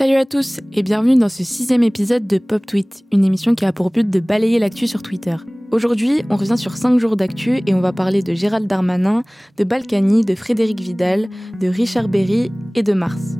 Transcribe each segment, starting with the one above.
Salut à tous et bienvenue dans ce sixième épisode de Pop Tweet, une émission qui a pour but de balayer l'actu sur Twitter. Aujourd'hui, on revient sur 5 jours d'actu et on va parler de Gérald Darmanin, de Balkany, de Frédéric Vidal, de Richard Berry et de Mars.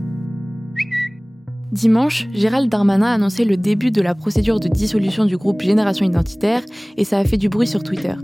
Dimanche, Gérald Darmanin a annoncé le début de la procédure de dissolution du groupe Génération Identitaire et ça a fait du bruit sur Twitter.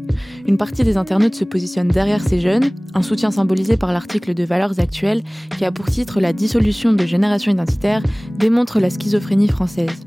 Une partie des internautes se positionne derrière ces jeunes, un soutien symbolisé par l'article de Valeurs Actuelles qui a pour titre La dissolution de Génération Identitaire démontre la schizophrénie française.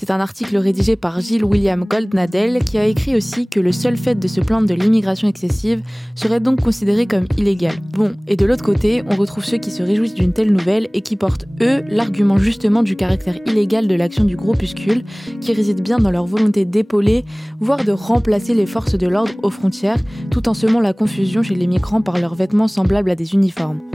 C'est un article rédigé par Gilles William Goldnadel qui a écrit aussi que le seul fait de se plaindre de l'immigration excessive serait donc considéré comme illégal. Bon, et de l'autre côté, on retrouve ceux qui se réjouissent d'une telle nouvelle et qui portent, eux, l'argument justement du caractère illégal de l'action du groupuscule, qui réside bien dans leur volonté d'épauler, voire de remplacer les forces de l'ordre aux frontières, tout en semant la confusion chez les migrants par leurs vêtements semblables à des uniformes.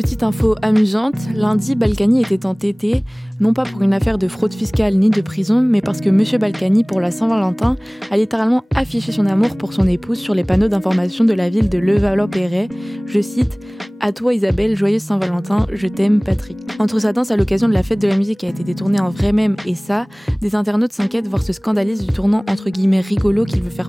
Petite info amusante, lundi, Balkany était entêté, non pas pour une affaire de fraude fiscale ni de prison, mais parce que M. Balkany, pour la Saint-Valentin, a littéralement affiché son amour pour son épouse sur les panneaux d'information de la ville de Levallois-Perret. Je cite à toi Isabelle, joyeuse Saint-Valentin, je t'aime Patrick. Entre sa danse à l'occasion de la fête de la musique qui a été détournée en vrai même et ça, des internautes s'inquiètent voire se scandalisent du tournant entre guillemets rigolo qu'il veut faire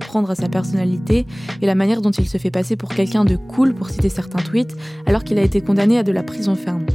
prendre à sa personnalité et la manière dont il se fait passer pour quelqu'un de cool pour citer certains tweets alors qu'il a été condamné à de la prison ferme.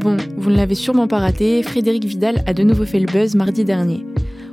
Bon, vous ne l'avez sûrement pas raté, Frédéric Vidal a de nouveau fait le buzz mardi dernier.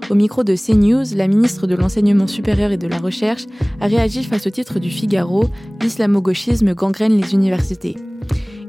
Au micro de CNews, la ministre de l'Enseignement supérieur et de la Recherche a réagi face au titre du Figaro L'islamo-gauchisme gangrène les universités.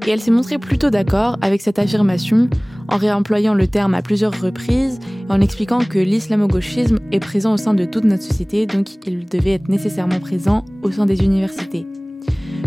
Et elle s'est montrée plutôt d'accord avec cette affirmation en réemployant le terme à plusieurs reprises et en expliquant que l'islamo-gauchisme est présent au sein de toute notre société, donc il devait être nécessairement présent au sein des universités.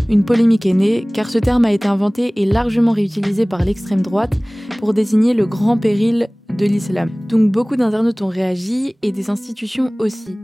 Une polémique est née car ce terme a été inventé et largement réutilisé par l'extrême droite pour désigner le grand péril de l'islam. Donc beaucoup d'internautes ont réagi et des institutions aussi.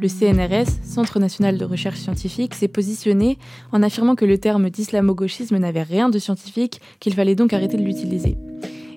Le CNRS, Centre national de recherche scientifique, s'est positionné en affirmant que le terme d'islamo-gauchisme n'avait rien de scientifique, qu'il fallait donc arrêter de l'utiliser.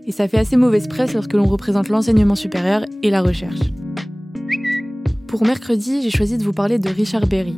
Et ça fait assez mauvaise presse lorsque l'on représente l'enseignement supérieur et la recherche. Pour mercredi, j'ai choisi de vous parler de Richard Berry.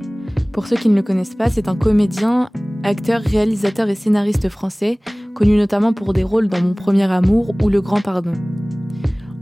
Pour ceux qui ne le connaissent pas, c'est un comédien, acteur, réalisateur et scénariste français, connu notamment pour des rôles dans Mon premier amour ou Le grand pardon.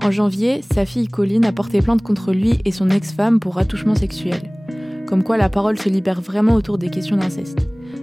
En janvier, sa fille Colline a porté plainte contre lui et son ex-femme pour attouchement sexuel. Comme quoi la parole se libère vraiment autour des questions d'inceste.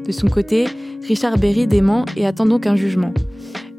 De son côté, Richard Berry dément et attend donc un jugement.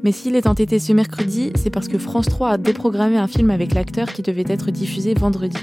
Mais s'il est entêté ce mercredi, c'est parce que France 3 a déprogrammé un film avec l'acteur qui devait être diffusé vendredi.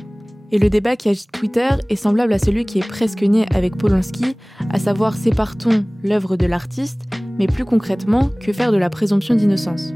Et le débat qui agite Twitter est semblable à celui qui est presque né avec Polanski, à savoir sépare-t-on l'œuvre de l'artiste, mais plus concrètement, que faire de la présomption d'innocence?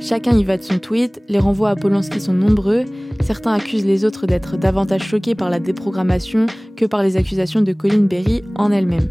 Chacun y va de son tweet, les renvois à Polanski sont nombreux, certains accusent les autres d'être davantage choqués par la déprogrammation que par les accusations de Colin Berry en elle-même.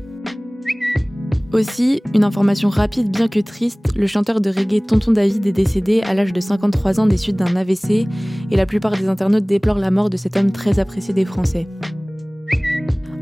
Aussi, une information rapide bien que triste, le chanteur de reggae Tonton David est décédé à l'âge de 53 ans des suites d'un AVC et la plupart des internautes déplorent la mort de cet homme très apprécié des Français.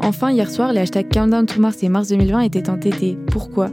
Enfin, hier soir, les hashtags Countdown to Mars et Mars 2020 étaient entêtés. Pourquoi?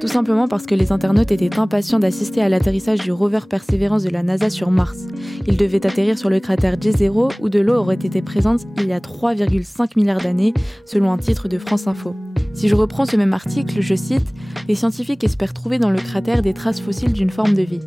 Tout simplement parce que les internautes étaient impatients d'assister à l'atterrissage du rover Perseverance de la NASA sur Mars. Il devait atterrir sur le cratère J0 où de l'eau aurait été présente il y a 3,5 milliards d'années, selon un titre de France Info. Si je reprends ce même article, je cite Les scientifiques espèrent trouver dans le cratère des traces fossiles d'une forme de vie.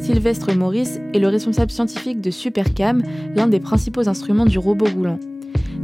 Sylvestre Maurice est le responsable scientifique de Supercam, l'un des principaux instruments du robot roulant.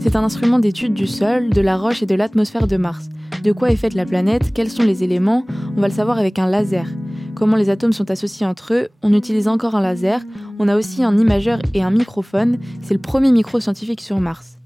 C'est un instrument d'étude du sol, de la roche et de l'atmosphère de Mars. De quoi est faite la planète Quels sont les éléments On va le savoir avec un laser. Comment les atomes sont associés entre eux On utilise encore un laser. On a aussi un imageur et un microphone. C'est le premier micro scientifique sur Mars.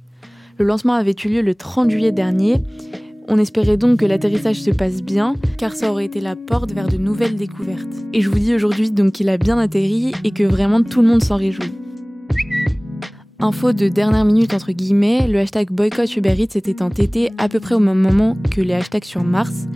Le lancement avait eu lieu le 30 juillet dernier. On espérait donc que l'atterrissage se passe bien, car ça aurait été la porte vers de nouvelles découvertes. Et je vous dis aujourd'hui donc qu'il a bien atterri et que vraiment tout le monde s'en réjouit. Info de dernière minute entre guillemets, le hashtag boycott Uber Eats était entêté à peu près au même moment que les hashtags sur Mars.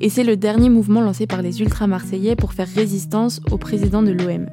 Et c'est le dernier mouvement lancé par les ultra-marseillais pour faire résistance au président de l'OM.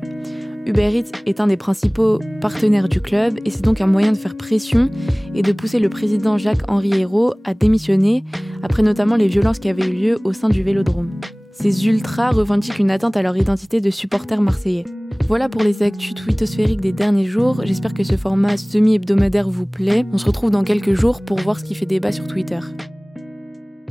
Uber Eats est un des principaux partenaires du club et c'est donc un moyen de faire pression et de pousser le président Jacques-Henri Hérault à démissionner après notamment les violences qui avaient eu lieu au sein du vélodrome. Ces ultras revendiquent une atteinte à leur identité de supporters marseillais. Voilà pour les actus twittosphériques des derniers jours. J'espère que ce format semi-hebdomadaire vous plaît. On se retrouve dans quelques jours pour voir ce qui fait débat sur Twitter.